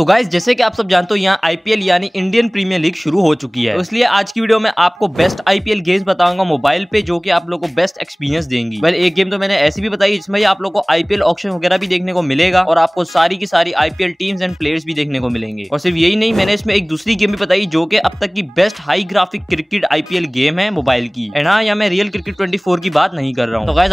तो गाइज़ जैसे कि आप सब जानते हो, यहाँ आईपीएल यानी इंडियन प्रीमियर लीग शुरू हो चुकी है। तो इसलिए आज की वीडियो में आपको बेस्ट आईपीएल गेम्स बताऊँगा मोबाइल पे, जो कि आप लोगों को बेस्ट एक्सपीरियंस देंगी। वेल एक गेम तो मैंने ऐसी भी बताई, जिसमें आप लोग को आईपीएल ऑप्शन वगैरह भी देखने को मिलेगा और आपको सारी की सारी आईपीएल टीम्स एंड प्लेयर्स भी देखने को मिलेंगे। और सिर्फ़ यही नहीं, मैंने इसमें एक दूसरी गेम भी बताई, जो कि अब तक की best high graphic cricket IPL game है मोबाइल की। एंड हाँ मैं रियल क्रिकेट ट्वेंटी की बात नहीं कर रहा हूँ। तो गाइज़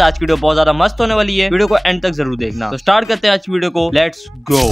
आज की वीडियो बहुत ज़्यादा मस्त होने वाली है। वीडियो को एंड तक ज़रूर देखना। तो स्टार्ट करते हैं आज की वीडियो को। लेट्स गो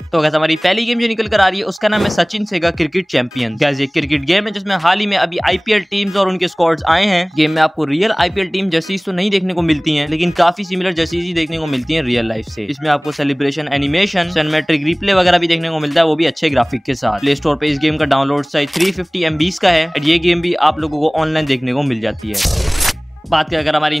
तो अगर हमारी पहली गेम जो निकल कर आ रही है, उसका नाम है सचिन सेगा क्रिकेट चैंपियन क्या ये क्रिकेट गेम है, जिसमें हाल ही में अभी आईपीएल टीम्स और उनके स्क्वाड्स आए हैं। गेम में आपको रियल आईपीएल टीम जर्सीज तो नहीं देखने को मिलती है, लेकिन काफ़ी सिमिलर जर्सीज ही देखने को मिलती है रियल लाइफ से। इसमें आपको सेलिब्रेशन एनिमेशन सनमेट्रिक रिप्ले वगैरह भी देखने को मिलता है, वो भी अच्छे ग्राफिक के साथ। प्ले स्टोर पे इस गेम का डाउनलोड साइज़ थ्री फिफ्टी का है और ये गेम भी आप लोगों को ऑनलाइन देखने को मिल जाती है। बात करें, अगर हमारी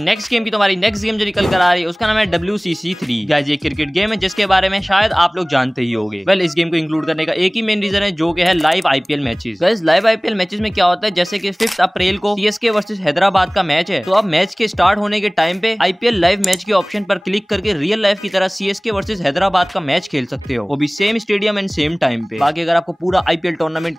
नेक्स्ट गेम की तो हमारी नेक्स्ट गेम जो निकल कर आ रही है, उसका नाम है डब्ल्यू सी सी थ्री ये क्रिकेट गेम है, जिसके बारे में शायद आप लोग जानते ही होंगे। वेल इस गेम को इंक्लूड करने का एक ही मेन रीजन है, जो कि है live IPL matches guys live IPL matches में क्या होता है, जैसे कि फिफ्थ अप्रैल को सीएसके वर्सेस हैदराबाद का मैच है तो अब मैच के स्टार्ट होने के टाइम पे आईपीएल लाइव मैच के ऑप्शन पर क्लिक करके रियल लाइफ की तरह सीएसके वर्सेज हैदराबाद का मैच खेल सकते हो। वो भी same stadium and same time पे। बाकी अगर आपको पूरा आईपीएल टूर्नामेंट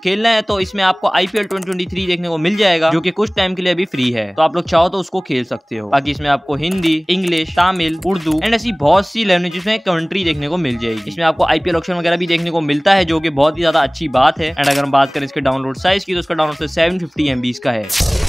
खेलना है तो इसमें आपको आईपीएल ट्वेंटी देखने को मिल जाएगा, जो की कुछ टाइम के लिए अभी फ्री है। तो आप लोग चाहो तो उसको खेल सकते हो। बाकी इसमें आपको हिंदी, इंग्लिश, तमिल, उर्दू एंड ऐसी बहुत सी लैंग्वेजेस में कंट्री देखने को मिल जाएगी। इसमें आपको आईपीएल ऑप्शन वगैरह भी देखने को मिलता है, जो की बहुत ही ज़्यादा अच्छी बात है। एंड अगर हम बात करें इसके डाउनलोड साइज़ की तो उसका डाउनलोड सेवन फिफ्टी का है।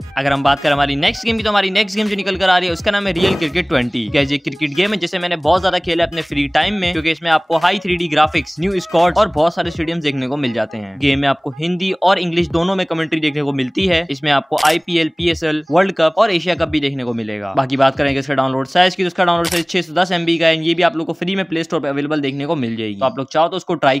अगर हम बात करें हमारी नेक्स्ट गेम की तो हमारी नेक्स्ट गेम जो निकल कर आ रही है, उसका नाम है रियल क्रिकेट ट्वेंटी क्या ये क्रिकेट गेम है, जिसे मैंने बहुत ज़्यादा खेला अपने फ्री टाइम में, क्योंकि इसमें आपको हाई थ्री ग्राफिक्स न्यू स्कॉट और बहुत सारे स्टेडियम देखने को मिल जाते हैं। गेम में आपको हिंदी और इंग्लिश दोनों में कमेंट्री देखने को मिलती है। इसमें आपको आईपीएल पीएसएल वर्ल्ड कप और एशिया कप भी देखने को मिलेगा। बाकी बात करेंगे इसका डाउनलोड साइज़ की तो उसका डाउनलोड साइज़ छह सौ दस एमबी का है ये भी आप लोग को फ्री में प्ले स्टोर पर अवेलेबल देखने को मिल जाएगी। तो आप लोग चाहो तो उसको ट्राई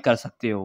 कर सकते हो।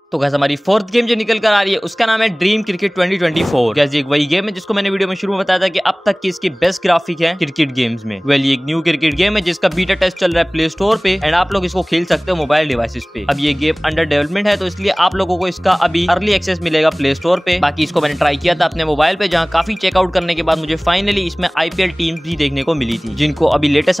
तो गैस हमारी फोर्थ गेम जो निकल कर आ रही है, उसका नाम है ड्रीम क्रिकेट 2024 गैस एक वही गेम है जिसको मैंने वीडियो में शुरू में बताया था कि अब तक की इसकी बेस्ट ग्राफिक है क्रिकेट गेम्स में। वेल ये एक न्यू क्रिकेट गेम है जिसका बीटा टेस्ट चल रहा है प्ले स्टोर पे एंड आप लोग इसको खेल सकते हो मोबाइल डिवाइसेस पे। अब ये गेम अंडर डेवलपमेंट है तो इसलिए आप लोगों को इसका अभी अर्ली एक्सेस मिलेगा प्ले स्टोर पे। बाकी इसको मैंने ट्राई किया था अपने मोबाइल पे, जहाँ काफ़ी चेकआउट करने के बाद मुझे फाइनली इसमें आईपीएल टीम भी देखने को मिली थी, जिनको अभी लेटेस्ट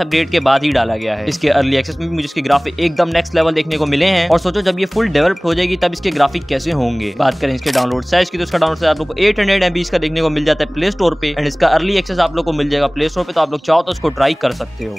अपडेट के बाद ही डाला गया है। इसके अर्ली एक्सेस में भी मुझे इसके ग्राफिक एकदम नेक्स्ट लेवल देखने को मिले हैं। और सोचो, जब ये फुल डेवलप हो जाएगी, तब इसके ग्राफिक कैसे होंगे? बात करें इसके डाउनलोड साइज़ की तो इसका डाउनलोड आप लोग एट हंड्रेड इसका देखने को मिल जाता है प्ले स्टोर पे एंड इसका अर्ली एक्सेस आप लोग को मिल जाएगा प्ले स्टोर पे तो आप लोग चाहो तो उसको ट्राई कर सकते हो।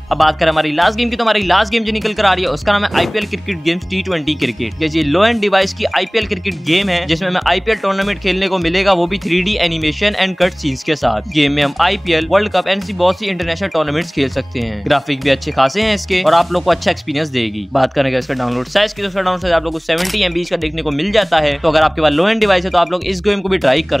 अब बात करें हमारी लास्ट गेम की तो हमारी लास्ट गेम जो निकल कर आ रही है, उसका नाम है IPL cricket game T twenty cricket ये लो एंड डिवाइस की आईपीएल क्रिकेट गेम है, जिसमें हमें आईपीएल टूर्नामेंट खेलने को मिलेगा, वो भी three animation and cut scenes के साथ। गेम में हम आईपीएल वर्ल्ड कप एंड बहुत सी इंटरनेशनल टूर्नामेंट्स खेल सकते हैं। ग्राफिक भी अच्छे खासे हैं इसके, और आप लोग को अच्छा एक्सपीरियंस देगी। बात करेंगे इसका डाउनलोड साइज़ की तो डाउनलोड साइज़ आप लोग को सेवेंटी एमबी का देखने को मिल जाता है। तो अगर आपके पास लो एंड डिवाइस है तो आप लोग इस गेम को भी ट्राई कर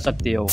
सकते हो।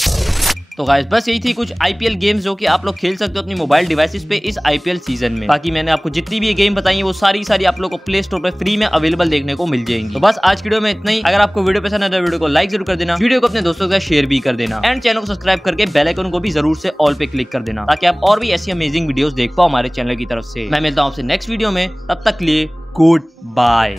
तो गाइस बस यही थी कुछ आईपीएल गेम्स जो कि आप लोग खेल सकते हो अपनी मोबाइल डिवाइसेस पे इस आईपीएल सीज़न में। बाकी मैंने आपको जितनी भी गेम बताई है, वो सारी सारी आप लोग को प्ले स्टोर पर फ्री में अवेलेबल देखने को मिल जाएँगी। तो बस आज वीडियो में इतना ही। अगर आपको वीडियो पसंद है तो वीडियो को लाइक ज़रूर कर देना। वीडियो को अपने दोस्तों के साथ शेयर भी कर देना। एंड चैनल को सब्सक्राइब करके बेलाइकन को भी ज़रूर से ऑल पे क्लिक कर देना। ताकि आप और भी ऐसी अमेजिंग वीडियो देख पाओ हमारे चैनल की तरफ़ से। मैं मिलता हूँ आपसे नेक्स्ट वीडियो में। तब तक लिए गुड बाय